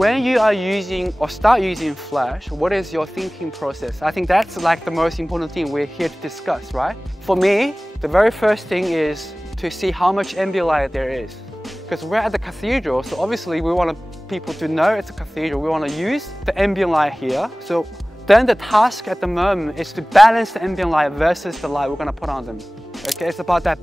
When you are using or start using Flash, what is your thinking process? I think that's like the most important thing we're here to discuss, right? For me, the very first thing is to see how much ambient light there is. Because we're at the cathedral, so obviously we want people to know it's a cathedral. We want to use the ambient light here. So then the task at the moment is to balance the ambient light versus the light we're going to put on them. Okay, it's about that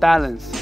balance.